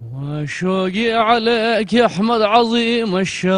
وشوقي عليك يا أحمد عظيم الشان.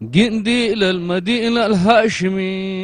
قنديل المدينة الهاشمي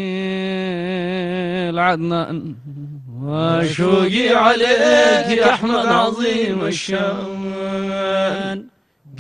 العدنان. وشوقي عليك يا أحمد عظيم الشان.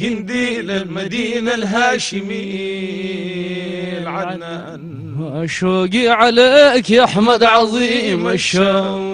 قنديل المدينة الهاشمي العدنان. وشوقي عليك يا أحمد عظيم الشان.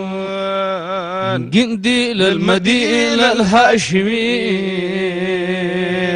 قنديل المدينة الهاشمي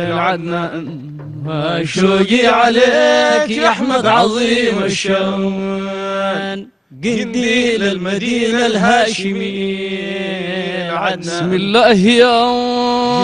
العدنان. وشوقي عليك يا أحمد عظيم الشان؟ قنديل المدينة الهاشمي. العدنان. بسم الله يا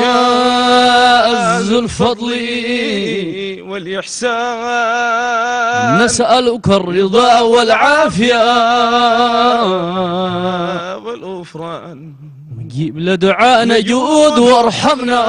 يا الفضل. والإحسان. نسألك الرضا والعافية. والغفران. جيب لدعانا جود وارحمنا.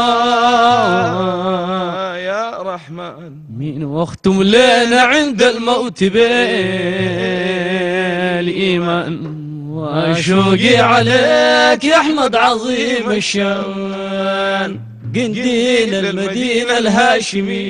يا رحمن. مين واختم لنا عند الموت بالإيمان. وشوقي عليك يا أحمد عظيم الشان. قنديل المدينة الهاشمي.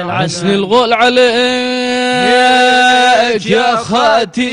عسل الغول عليك يا خاتي.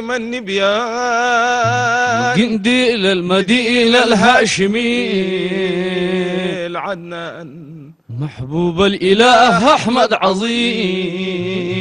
من النبيان. قنديل المدينة الهاشمي. العدنان. محبوب الإله أحمد عظيم.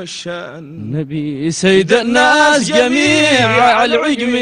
الشان. نبي سيد الناس جميع العجم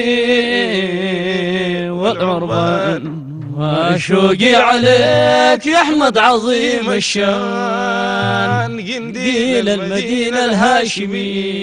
والعربان. وشوقي عليك يا أحمد عظيم الشان. قنديل المدينة الهاشمي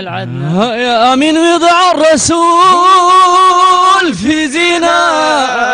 العدنان يا أمين وضع الرسول في زينة.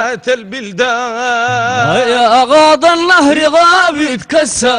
ذات البلدان. يا أغاض النهر غاب يتكسر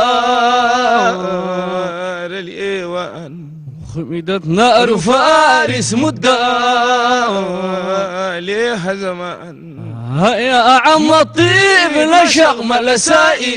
الإيوان. خمدت نار فارس مدة ليها زمان. يا عم الطيب نشغم لسائر.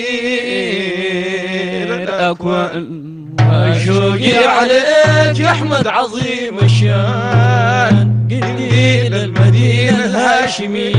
أكوان وشوقي عليك يا أحمد عظيم الشان. قليل المدينة الهاشمي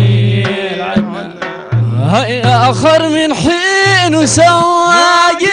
العدنان هيا آخر من حين غال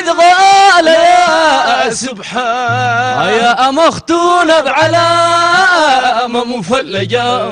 يا سبحان. هيا مختونة بعلامة مفلجة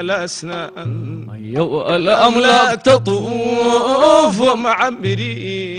الأسنان هيا الأملاك تطوف ومعمري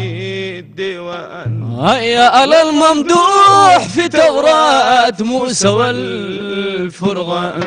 الديوان هيا على الممدوح في توراة موسى والفرقان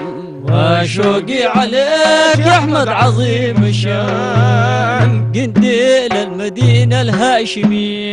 وشوقي عليك يا أحمد عظيم الشان. قنديل المدينة الهاشمي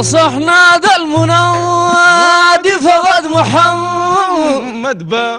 أصحنا ذا المنادي فغد محمد با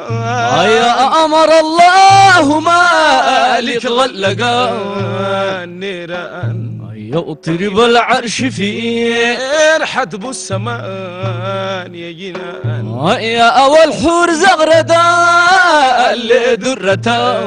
هيا أمر الله مالك غلقا النيران يطرب العرش في حتب السمان يا جنان. يا أول حور زغردا اللي درتا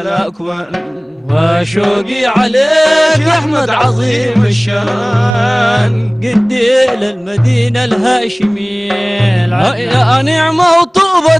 الأكوان وشوقي عليك يا أحمد عظيم الشان. قديل المدينة الهاشمي يا نعمة وطوبة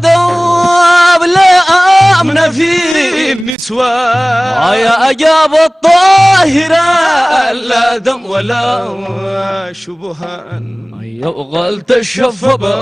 في النسوان يا أجاب الطاهرة لا دم ولا شبهان يا غلت الشفبة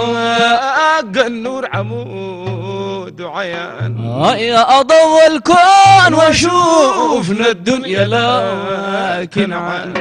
أقى النور عمود عيان. يا أضوى الكون وشوفنا الدنيا لكن عن.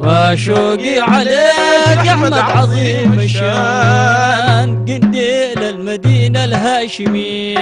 وشوقي عليك يا أحمد عظيم الشان. قنديل المدينة الهاشمي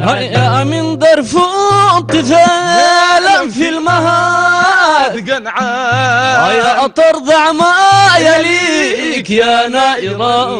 هيا من ضرفون طفالا في المهاد قنعان يا ترضع ما يليك يا نائرة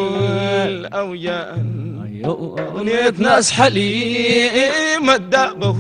الأويان أغنية ناس حليم مدابه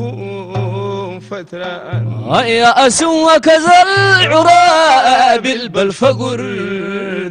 فتران يا أسوى كذا العراب بالفقر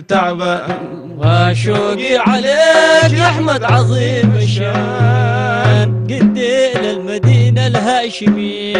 تعبان وشوقي عليك يا أحمد عظيم الشان. قديل المدينة الهادية الهاشمي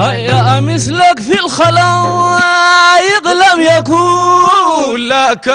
هيا مثلك في الخلائق لم يكون لك.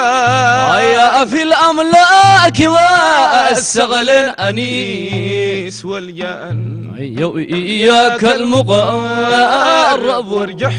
هيا في الأملاك والسغل أنيس واليأن. هيا وإياك المقرب وارجح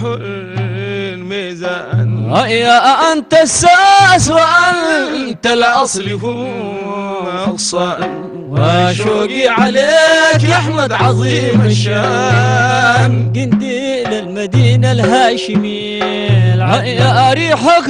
الميزان هيا أنت الساس وأنت الأصل هو الصأن. وشوقي عليك يا أحمد عظيم الشأن. قنديل المدينة الهاشمي. هيا أريحك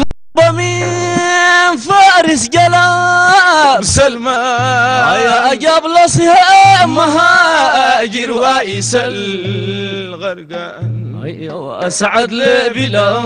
من فارس جلال. سلمى هيا أجاب لصيام مهاجر وائس الغرقان. هيا وأسعد لي بلا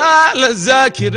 على الذاكر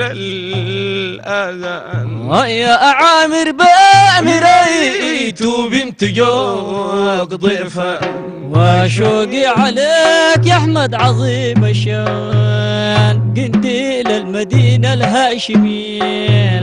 الآذان. هيا أعامر بامريت بنت جوق ضيفا. وشوقي عليك يا أحمد عظيم الشان. قنديل المدينة الهاشمي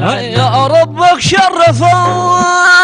هيا ربك شرفا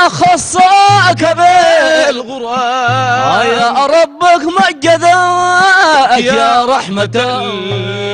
خصاك بال الغراب هيا ربك مجدك يا رحمة.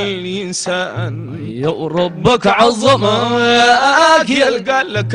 الإنسان. يا ربك عظمك يلقى لك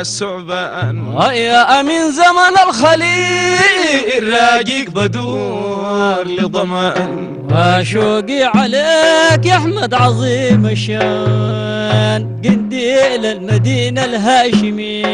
الثعبان هيا من زمن الخليل راجيك بدور لضمان. وشوقي عليك يا أحمد عظيم الشان. قنديل المدينة الهاشمي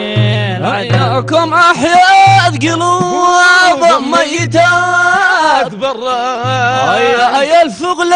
هياكم أحياء قلوب ميتات. برا هيا هيا الفغل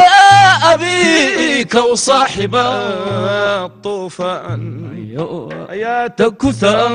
أبيك وصاحب الطوفان يا تكثر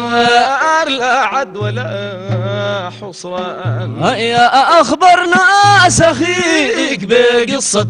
لا عد ولا حصران. هيا أخبرنا سخيك بقصة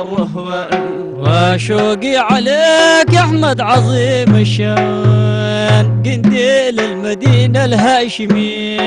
الرهوان. وشوقي عليك يا أحمد عظيم الشان. قنديل المدينة الهاشمي.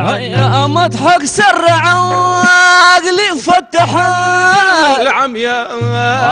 هيا مضحك سر عقلي فتح العمياء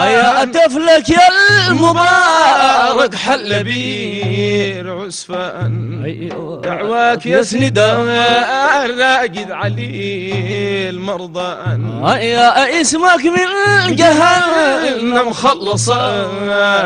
هيا أتفلك يا المبارك حل بير عسفان أيوة. دعواك يسند الراقد علي المرضان هيا اسمك من جهنم خلص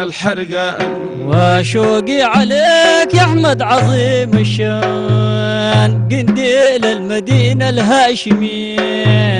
الحرقان وشوقي عليك يا أحمد عظيم الشان. قنديل المدينة الهاشمي.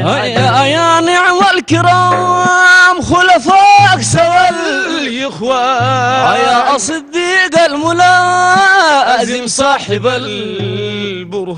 هيا يا نعم الكرام خلفاك سوى الإخوان. هيا صديق الملازم صاحب البرهان.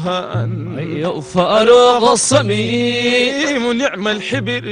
هيا فاروق الصميم نعم الحبر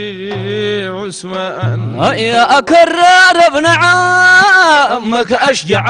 عثمان. هيا أكرر ابن عمك أشجع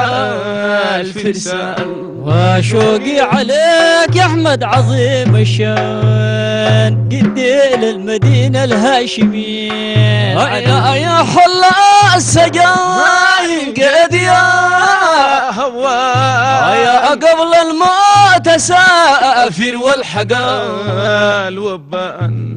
الفرسان. وشوقي عليك يا أحمد عظيم الشان. قنديل المدينة الهاشمي هيا يا حل السجاين قد يا هيا قبل الموت سافر والحقا الوبان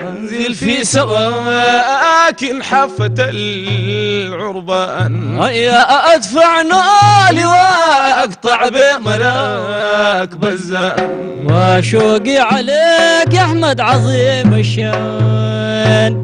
أنزل في سواء لكن حفة العربان. هيا أدفع نالي وأقطع بمراك بزان. وشوقي عليك يا أحمد عظيم الشان.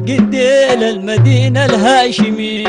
قنديل المدينة الهاشمي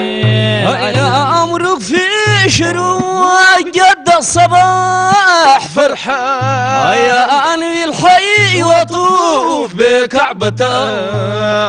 هيا أمرك في شروق جد الصباح فرحان هيا. أنوي الحي واطوف بكعبة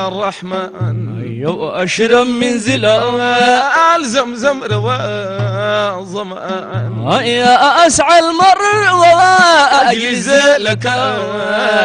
الرحمن. هيا اشرم من زلال زمزم روا ظمآن هيا. أسعى المر واجلس لك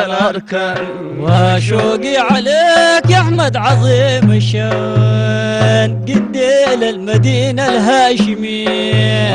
الأركان. وشوقي عليك يا أحمد عظيم الشان. قنديل المدينة الهاشمي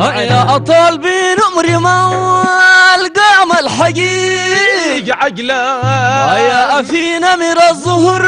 هيا أطال بين عمري ما القام الحقيق عجلا هيا في نمر الظهر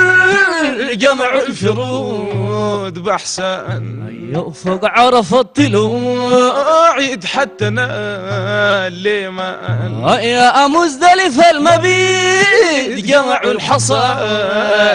جمع الفرود بحسان هيا فوق عرف الطلوع أعيد حتى نال مان هيا مزدلف المبيت جمع الحصى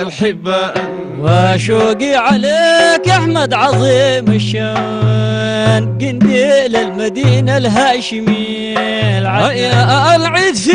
الحبان وشوقي عليك يا أحمد عظيم الشان. قنديل المدينة الهاشمي هيا العيد في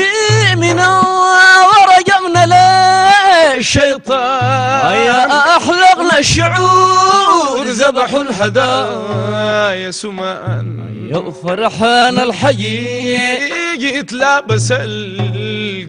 منى. ورقمنا لا الشيطان. يا أحلقنا الشعور ذبحوا الهدايا سمان يا فرحان الحي جيت لابس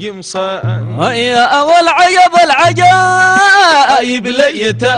القمصان يا أول عجب العجائب ليتا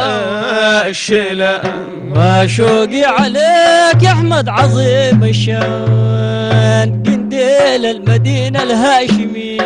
الشيلان وشوقي عليك يا أحمد عظيم الشان قنديل المدينة الهاشمية.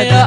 يا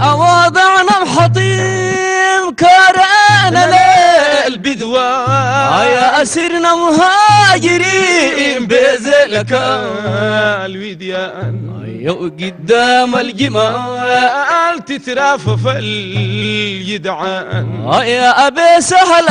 وضعنا محطيم كاران البدوان. يا أسرنا مهاجرين بزلك الوديان. يا قدام الجمال تترافف الجدعان. يا أبي سهل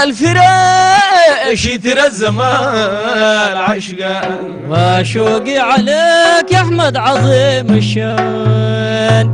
الفراش ترى الزمان عشقان وشوقي عليك يا أحمد عظيم الشان.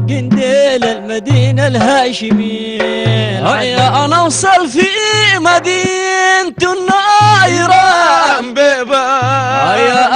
قنديل المدينة الهاشمية يا أنا أوصل في مدينة النايران بيبا يا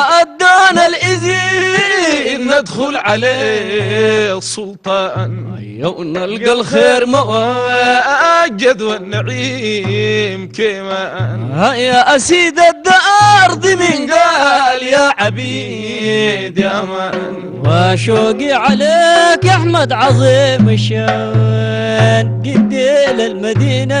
أدانا الإذن ندخل عليه السلطان يا ونلقى الخير واجد والنعيم كمان يا أسيد الأرض من قال يا عبيد يا مان وشوقي عليك يا أحمد عظيم الشأن قديل المدينة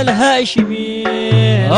الهاشمية.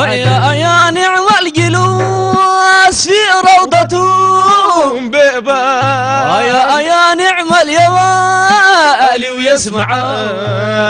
يا يا نعم الجلوس في روضته بيبا يا يا نعم اليوالي ويسمع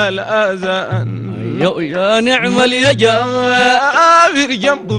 الأذان. يا يا نعم اليجال عابر جنبه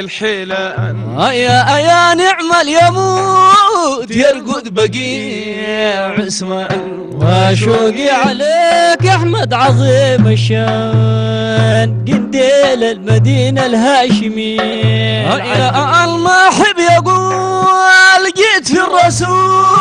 بالحيلان. يا يا نعم اليموت يرقد بقيع عثمان وشوقي عليك أحمد عظيم الشان قنديل المدينة الهاشميه يا الماحب يقول جيت في الرسول.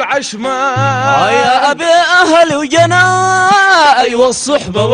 العشمان يا أبي أهل وجناي والصحبة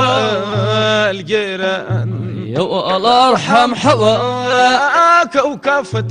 والجيران. يا الله أرحم حواك وكافة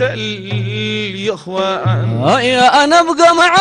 الإخوان. يا أنا أبقى مع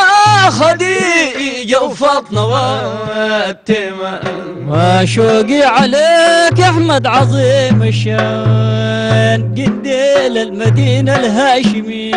خديجة وفاطمة والتيمان. وشوقي عليك يا أحمد عظيم الشان. قنديل المدينة الهاشمية.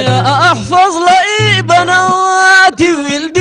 يا أحفظ لي بناتي ولدي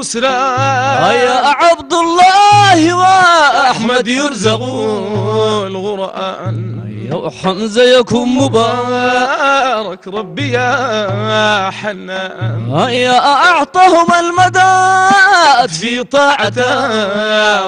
مين خسران يا عبد الله وأحمد يرزقون الغرآن يا حمزه يكون مبارك بارك ربي يا حنان. يا أعطهم المداد في طاعة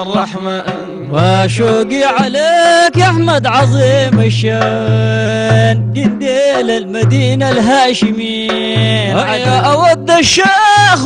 الرحمن. وشوقي عليك يا أحمد عظيم الشان. قنديل المدينة الهاشمية. يا أود الشيخ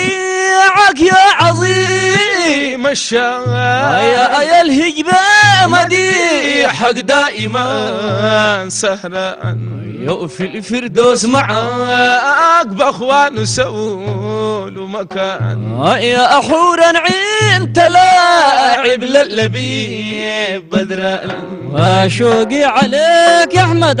وقيعك يا عظيم الشام يا يا الهجبة مديحك دائما سهران يا في الفردوس معاك بأخوان سول مكان يا حورا عين تلاعب للبيب بدران وشوقي عليك يا أحمد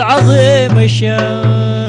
عظيم الشان.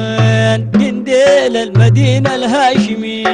قنديل المدينة الهاشميه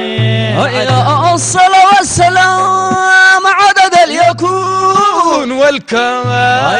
يا الصلاة والسلام عدد اليكون والكان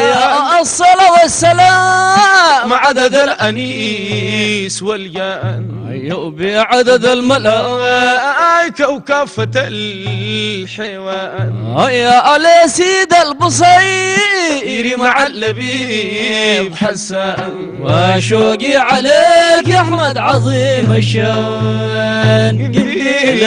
يا الصلاة والسلام عدد الأنيس والجان يا بعدد الملائكة وكافة الحيوان. يا علي سيد البصير مع اللبيب حسان. وشوقي عليك يا أحمد عظيم الشان. قنديل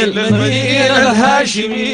المدينة الهاشمي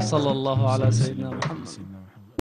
صلى الله على سيدنا محمد.